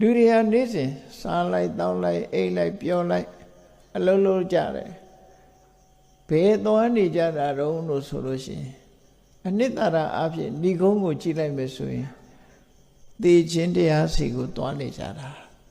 လူတွေဟာနေ့စဉ်စားလိုက်တောင်းလိုက်အိတ်လိုက်ပြောလိုက်အလုံးလုံးကြတယ်ဘယ်သွားနေကြတာတုံးလို့ဆိုလို့ရှိရင်အနှစ်သာရအဖြစ်ဏိကုံးကိုကြည့်လိုက်မယ်ဆိုရင်သေခြင်းတရားစီကိုသွားနေကြတာ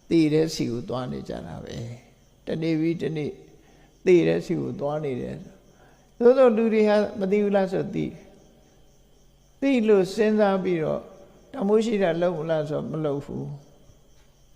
သေတဲ့စီကိုသွားနေကြတာပဲတနေ့ပြီးတနေ့သေတဲ့စီကိုသွားနေတယ်သို့သောလူတွေဟာမသိဘူးလားဆိုသိသိလို့စဉ်းစားပြီးတော့တမိုးရှိတာလုံးမလားဆိုမလုံးဘူး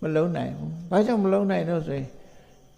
မလုံးနိုင်ဘူးဘာကြောင့်မလုံးနိုင်တော့ဆိုရင်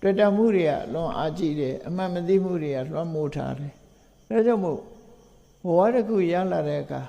တွေ့တာမှုတွေကလွန်အားကြီးတယ်အမှန်မသိမှုတွေကလွှမ်းမိုးထားတယ်ဒါကြောင့်မို့ဘဝတစ်ခုရလာတဲ့အခါ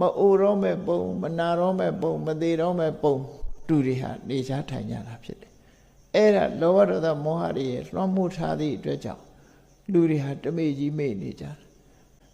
မအိုတော့မဲ့ပုံမနာတော့မဲ့ပုံမသေးတော့မဲ့ပုံတူတွေဟာနေချထိုင်ကြတာဖြစ်တယ်အဲ့ဒါလောဘဒေါသမောဟတွေရဲ့လွှမ်းမိုးထားသည့်အတွက်ကြောင့်လူတွေဟာတမေကြီးမေ့နေကြတယ်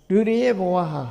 လူတွေရဲ့ဘဝဟာ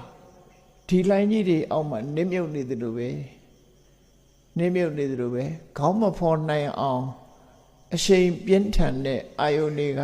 ဒီလိုင်းကြီးတွေအောက်မှာနစ်မြုပ်နေသလိုပဲ နစ်မြုပ်နေသလိုပဲခေါင်းမဖော်နိုင်အောင်အရှိန်ပြင်းထန်တဲ့အာယုန်တွေက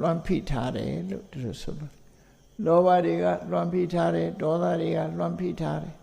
လွှမ်းဖိထားတယ်လို့သူတို့ဆိုလို့လောဘတွေကလွှမ်းဖိထားတယ်ဒေါသတွေကလွှမ်းဖိထားတယ်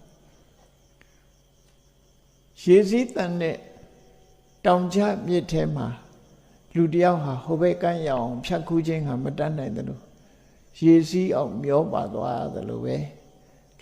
ရေစည်းတန်တဲ့တောင်ကျမြစ်ထဲမှာလူတယောက်ဟာဟိုဘက်ကမ်းရအောင်ဖြတ်ကူးခြင်းဟာမတတ်နိုင်တယ်လို့ရေစည်းအောင်မျောပါသွားတယ်လို့ပဲ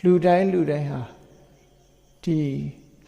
လူတိုင်းလူတိုင်းဟာဒီ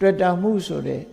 တွေ့တာမှုဆိုတဲ့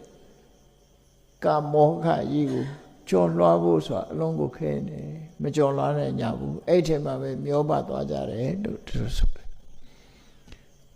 ကာမောဟကြီးကိုကြော်လွှားဖို့ဆိုတာအလုံးကိုခဲနေမကြော်လွှားနိုင်ကြဘူးအဲ့ထဲမှာပဲမျောပါသွားကြတယ်လို့သူတို့ဆိုတယ်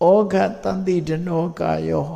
ဩဃတန်တိဒနောကာယော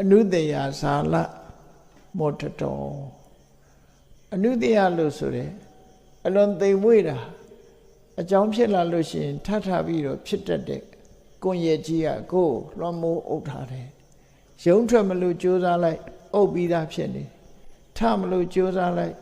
အနုတယဇာလမောတတောအနုတယလို့ဆိုတယ်အလွန်သိမ်မွေ့တာအကြောင်းဖြစ်လာလို့ရှိရင်ထထပြီးတော့ဖြစ်တတ်တဲ့ကွန်ရက်ကြီးကကိုယ်လွှမ်းမိုးအုပ်ထားတယ် ရုံးထွက်မလို့ကြိုးစားလိုက်အုပ်ပြီးသားဖြစ်နေထမလို့ကြိုးစားလိုက်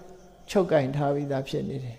ချုပ်ကင်ထားပြီးသားဖြစ်နေတယ်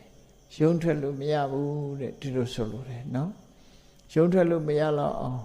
ရုံးထွက်လို့မရဘူးတဲ့ဒီလိုဆိုလိုတယ်နော်ရုံးထွက်လို့မရတော့အောင်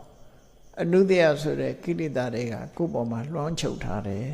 အနုတ္တယဆိုတဲ့ကိလေသာတွေကကိုယ့်ပေါ်မှာလွှမ်းချုပ်ထားတယ်